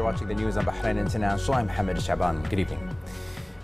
You're watching the news on Bahrain International. I'm Hamid Shaban. Good evening.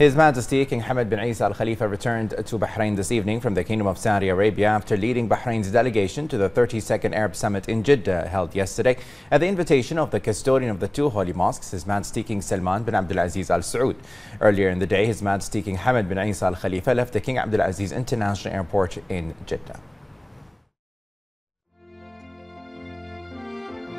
His Majesty King Hamad bin Isa Al Khalifa returned to Bahrain this evening from the Kingdom of Saudi Arabia after leading Bahrain's delegation to the 32nd Arab Summit in Jeddah held yesterday. At the invitation of the custodian of the two holy mosques, His Majesty King Salman bin Abdulaziz Al Saud. Earlier in the day, His Majesty King Hamad bin Isa Al Khalifa left the King Abdulaziz International Airport in Jeddah.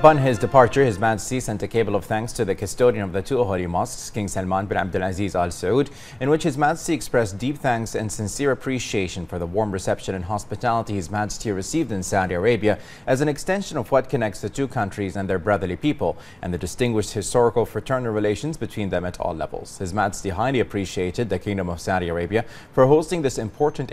Upon his departure, His Majesty sent a cable of thanks to the custodian of the two holy mosques, King Salman bin Abdulaziz Al Saud, in which His Majesty expressed deep thanks and sincere appreciation for the warm reception and hospitality His Majesty received in Saudi Arabia as an extension of what connects the two countries and their brotherly people, and the distinguished historical fraternal relations between them at all levels. His Majesty highly appreciated the Kingdom of Saudi Arabia for hosting this important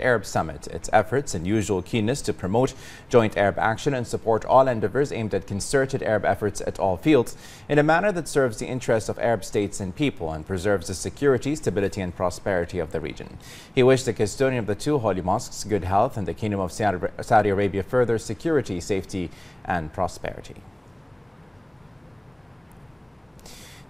Arab summit, its efforts and usual keenness to promote joint Arab action and support all endeavors aimed at concerted Arab efforts at all fields in a manner that serves the interests of Arab states and people and preserves the security, stability and prosperity of the region. He wished the custodian of the two holy mosques good health and the Kingdom of Saudi Arabia further security, safety and prosperity.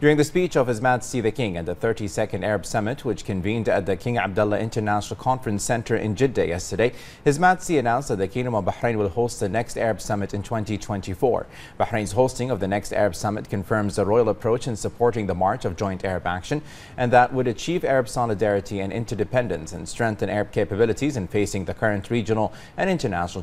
During the speech of His Majesty the King at the 32nd Arab Summit, which convened at the King Abdullah International Conference Center in Jeddah yesterday, His Majesty announced that the Kingdom of Bahrain will host the next Arab Summit in 2024. Bahrain's hosting of the next Arab Summit confirms the royal approach in supporting the march of joint Arab action and that would achieve Arab solidarity and interdependence and strengthen Arab capabilities in facing the current regional and international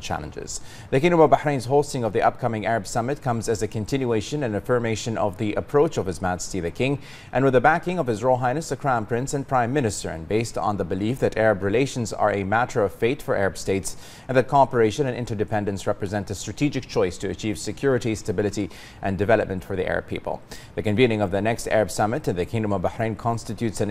challenges. The Kingdom of Bahrain's hosting of the upcoming Arab Summit comes as a continuation and affirmation of the approach of His Majesty Majesty the King, and with the backing of His Royal Highness the Crown Prince and Prime Minister, and based on the belief that Arab relations are a matter of fate for Arab states, and that cooperation and interdependence represent a strategic choice to achieve security, stability, and development for the Arab people. The convening of the next Arab Summit in the Kingdom of Bahrain constitutes an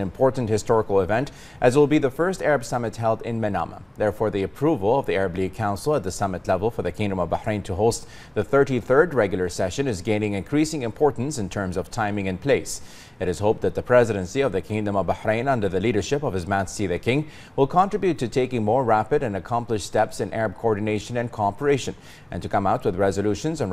important historical event, as it will be the first Arab Summit held in Manama. Therefore, the approval of the Arab League Council at the summit level for the Kingdom of Bahrain to host the 33rd regular session is gaining increasing importance in terms of timing and place. It is hoped that the presidency of the Kingdom of Bahrain under the leadership of His Majesty the King will contribute to taking more rapid and accomplished steps in Arab coordination and cooperation and to come out with resolutions and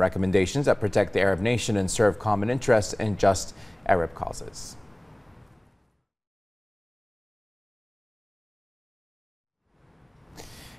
recommendations that protect the Arab nation and serve common interests and just Arab causes.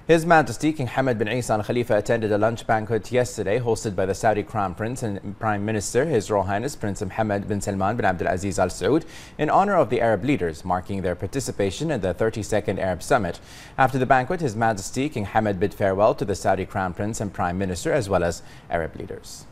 His Majesty King Hamad bin Isa Al Khalifa attended a lunch banquet yesterday hosted by the Saudi Crown Prince and Prime Minister, His Royal Highness Prince Mohammed bin Salman bin Abdulaziz Al Saud, in honor of the Arab leaders, marking their participation in the 32nd Arab Summit. After the banquet, His Majesty King Hamad bid farewell to the Saudi Crown Prince and Prime Minister as well as Arab leaders.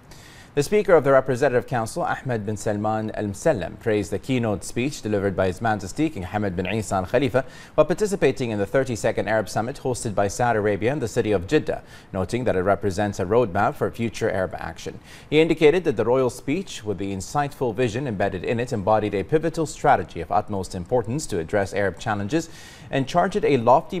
The Speaker of the Representative Council, Ahmed bin Salman Al Msallam, praised the keynote speech delivered by His Majesty King Hamad bin Isa Al Khalifa while participating in the 32nd Arab Summit hosted by Saudi Arabia in the city of Jeddah, noting that it represents a roadmap for future Arab action. He indicated that the royal speech, with the insightful vision embedded in it, embodied a pivotal strategy of utmost importance to address Arab challenges and charted a lofty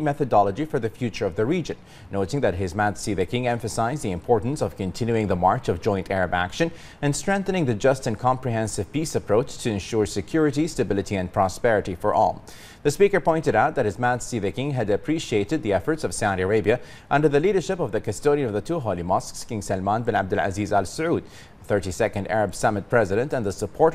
methodology for the future of the region, noting that His Majesty the King emphasized the importance of continuing the march of joint Arab action action and strengthening the just and comprehensive peace approach to ensure security, stability and prosperity for all. The speaker pointed out that His Majesty the King had appreciated the efforts of Saudi Arabia under the leadership of the custodian of the two holy mosques, King Salman bin Abdulaziz Al Saud, 32nd Arab Summit President and the support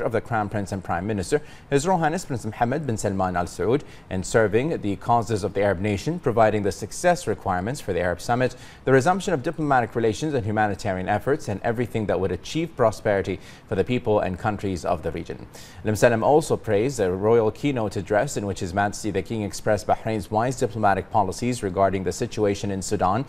of the Crown Prince and Prime Minister, His Royal Highness Prince Mohammed bin Salman Al Saud, in serving the causes of the Arab nation, providing the success requirements for the Arab Summit, the resumption of diplomatic relations and humanitarian efforts, and everything that would achieve prosperity for the people and countries of the region. Al Msallam also praised the royal keynote address in which His Majesty the King expressed Bahrain's wise diplomatic policies regarding the situation in Sudan,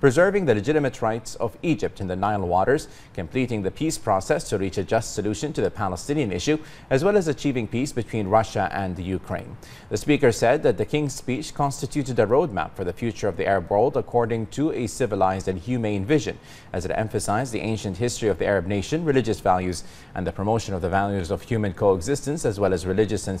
preserving the legitimate rights of Egypt in the Nile waters, completing the peace process to reach a just solution to the Palestinian issue, as well as achieving peace between Russia and Ukraine. The speaker said that the king's speech constituted a roadmap for the future of the Arab world according to a civilized and humane vision, as it emphasized the ancient history of the Arab nation, religious values, and the promotion of the values of human coexistence, as well as religious and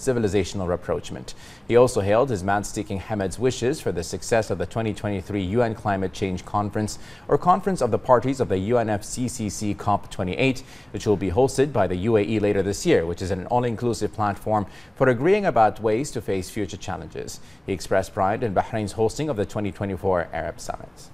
civilizational rapprochement. He also hailed His Majesty King Hamad's wishes for the success of the 2023 UN Climate Change Conference, or Conference of the Parties of the UNFCCC COP28, which will be hosted by the UAE later this year, which is an all-inclusive platform for agreeing about ways to face future challenges. He expressed pride in Bahrain's hosting of the 2024 Arab Summit.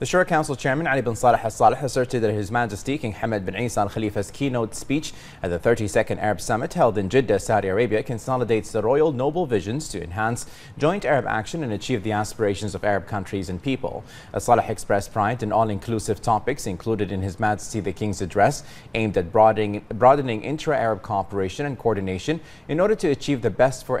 The Shura Council Chairman Ali bin Saleh Al Saleh asserted that His Majesty King Hamad bin Isa Al Khalifa's keynote speech at the 32nd Arab Summit held in Jeddah, Saudi Arabia, consolidates the royal noble visions to enhance joint Arab action and achieve the aspirations of Arab countries and people. Al Saleh expressed pride in all inclusive topics included in His Majesty the King's address, aimed at broadening, broadening intra Arab cooperation and coordination in order to achieve the best for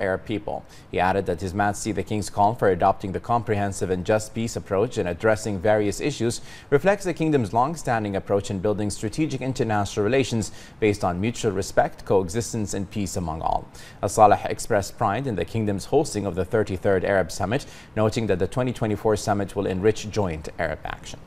Arab people. He added that His Majesty the King's call for adopting the comprehensive and just peace approach and addressing various various issues reflects the kingdom's long-standing approach in building strategic international relations based on mutual respect, coexistence and peace among all. Al-Saleh expressed pride in the kingdom's hosting of the 33rd Arab Summit, noting that the 2024 summit will enrich joint Arab action.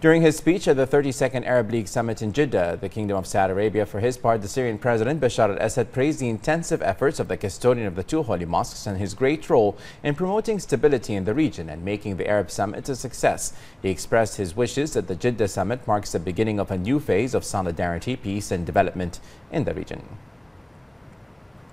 During his speech at the 32nd Arab League Summit in Jeddah, the Kingdom of Saudi Arabia, for his part, the Syrian President Bashar al-Assad praised the intensive efforts of the custodian of the two holy mosques and his great role in promoting stability in the region and making the Arab Summit a success. He expressed his wishes that the Jeddah Summit marks the beginning of a new phase of solidarity, peace and development in the region.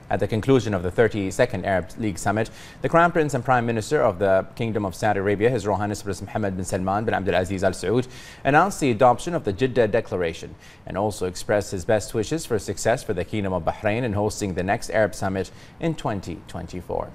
At the conclusion of the 32nd Arab League Summit, the Crown Prince and Prime Minister of the Kingdom of Saudi Arabia, His Royal Highness Prince Mohammed bin Salman bin Abdulaziz Al Saud, announced the adoption of the Jeddah Declaration and also expressed his best wishes for success for the Kingdom of Bahrain in hosting the next Arab Summit in 2024.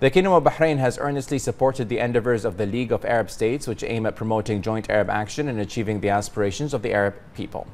The Kingdom of Bahrain has earnestly supported the endeavors of the League of Arab States, which aim at promoting joint Arab action and achieving the aspirations of the Arab people.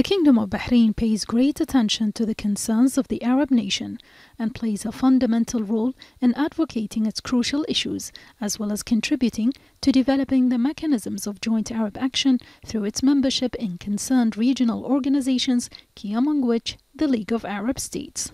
The Kingdom of Bahrain pays great attention to the concerns of the Arab nation and plays a fundamental role in advocating its crucial issues, as well as contributing to developing the mechanisms of joint Arab action through its membership in concerned regional organizations, key among which the League of Arab States.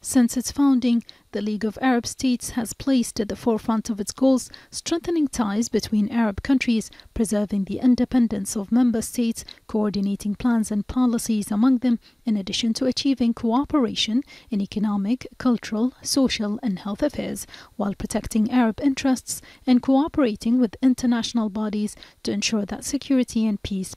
Since its founding, the League of Arab States has placed at the forefront of its goals strengthening ties between Arab countries, preserving the independence of member states, coordinating plans and policies among them, in addition to achieving cooperation in economic, cultural, social, and health affairs, while protecting Arab interests and cooperating with international bodies to ensure that security and peace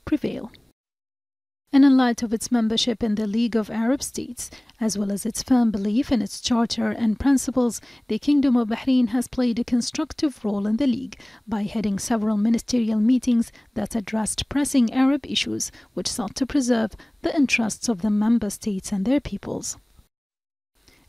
prevail and in light of its membership in the League of Arab States, as well as its firm belief in its charter and principles, the Kingdom of Bahrain has played a constructive role in the League by heading several ministerial meetings that addressed pressing Arab issues which sought to preserve the interests of the member states and their peoples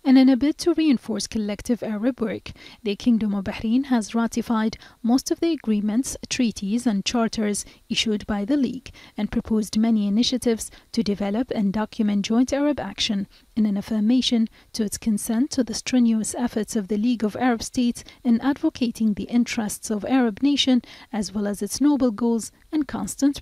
and in a bid to reinforce collective Arab work, the Kingdom of Bahrain has ratified most of the agreements, treaties, and charters issued by the League and proposed many initiatives to develop and document joint Arab action in an affirmation to its consent to the strenuous efforts of the League of Arab States in advocating the interests of Arab nation as well as its noble goals and constant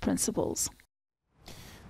principles.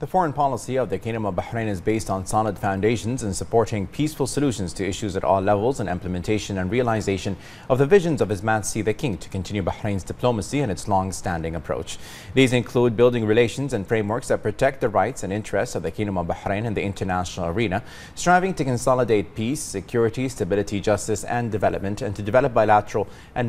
The foreign policy of the Kingdom of Bahrain is based on solid foundations and supporting peaceful solutions to issues at all levels and implementation and realization of the visions of His Majesty the King to continue Bahrain's diplomacy and its long-standing approach. These include building relations and frameworks that protect the rights and interests of the Kingdom of Bahrain in the international arena, striving to consolidate peace, security, stability, justice and development, and to develop bilateral and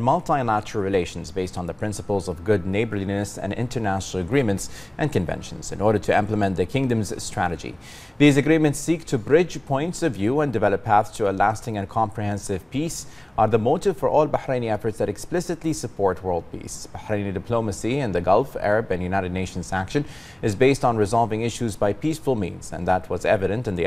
multilateral relations based on the principles of good neighborliness and international agreements and conventions in order to implement the kingdom's strategy. These agreements seek to bridge points of view and develop paths to a lasting and comprehensive peace are the motive for all Bahraini efforts that explicitly support world peace. Bahraini diplomacy in the Gulf, Arab and United Nations action is based on resolving issues by peaceful means and that was evident in the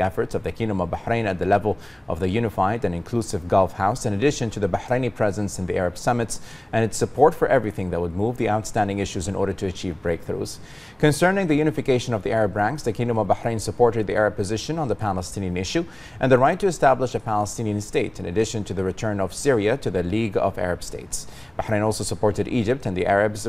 efforts of the Kingdom of Bahrain at the level of the unified and inclusive Gulf House in addition to the Bahraini presence in the Arab summits and its support for everything that would move the outstanding issues in order to achieve breakthroughs. Concerning the unification of the Arab ranks, the Kingdom of Bahrain supported the Arab position on the Palestinian issue and the right to establish a Palestinian state in addition to the return of Syria to the League of Arab States. Bahrain also supported Egypt and the Arabs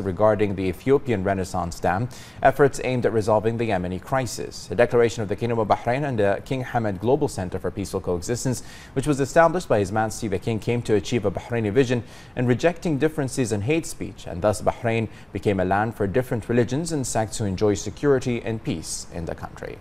regarding the Ethiopian Renaissance Dam, efforts aimed at resolving the Yemeni crisis. A declaration of the Kingdom of Bahrain and the King Hamad Global Center for Peaceful Coexistence, which was established by His Majesty the King, came to achieve a Bahraini vision in rejecting differences and hate speech, and thus Bahrain became a land for different religions and sects who enjoy security and peace in the country.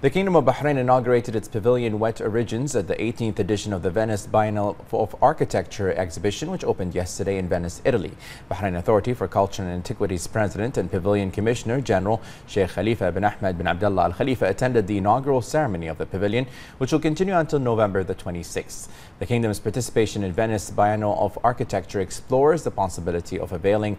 The Kingdom of Bahrain inaugurated its pavilion Wet Origins at the 18th edition of the Venice Biennale of Architecture exhibition, which opened yesterday in Venice, Italy. Bahrain Authority for Culture and Antiquities President and Pavilion Commissioner General Sheikh Khalifa bin Ahmed bin Abdullah Al Khalifa attended the inaugural ceremony of the pavilion, which will continue until November the 26th. The Kingdom's participation in Venice Biennale of Architecture explores the possibility of availing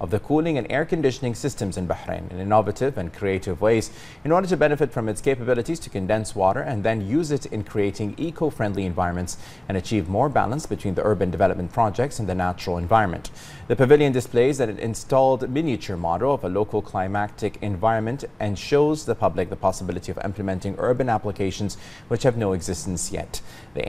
of the cooling and air conditioning systems in Bahrain in innovative and creative ways in order to benefit from its capability to condense water and then use it in creating eco-friendly environments and achieve more balance between the urban development projects and the natural environment. The pavilion displays an installed miniature model of a local climatic environment and shows the public the possibility of implementing urban applications which have no existence yet. The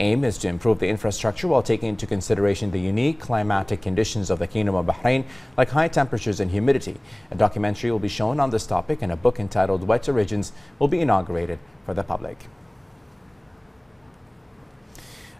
aim is to improve the infrastructure while taking into consideration the unique climatic conditions of the Kingdom of Bahrain, like high temperatures and humidity. A documentary will be shown on this topic and a book entitled Wet Origins will be inaugurated for the public.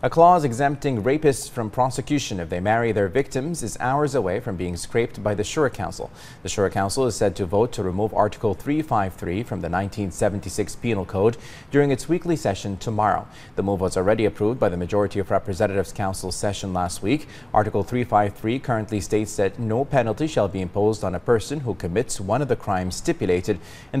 A clause exempting rapists from prosecution if they marry their victims is hours away from being scraped by the Shura Council. The Shura Council is said to vote to remove Article 353 from the 1976 Penal Code during its weekly session tomorrow. The move was already approved by the majority of Representatives Council session last week. Article 353 currently states that no penalty shall be imposed on a person who commits one of the crimes stipulated in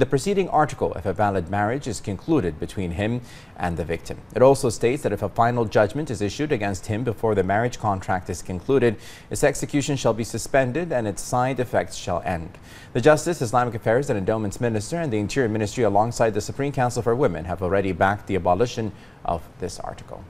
the preceding article if a valid marriage is concluded between him and the victim. It also states that if a final judge judgment is issued against him before the marriage contract is concluded, its execution shall be suspended and its side effects shall end. The Justice, Islamic Affairs and Endowments Minister and the Interior Ministry alongside the Supreme Council for Women have already backed the abolition of this article.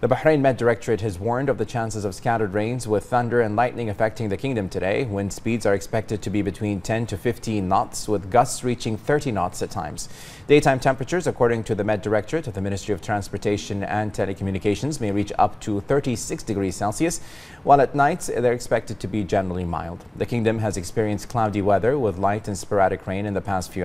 The Bahrain Met Directorate has warned of the chances of scattered rains with thunder and lightning affecting the kingdom today. Wind speeds are expected to be between 10 to 15 knots, with gusts reaching 30 knots at times. Daytime temperatures, according to the Met Directorate of the Ministry of Transportation and Telecommunications, may reach up to 36 degrees Celsius, while at nights they're expected to be generally mild. The kingdom has experienced cloudy weather with light and sporadic rain in the past few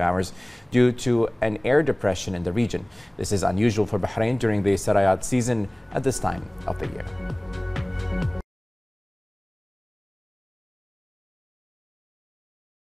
hours due to an air depression in the region. This is unusual for Bahrain during the Sarayat season this time of the year.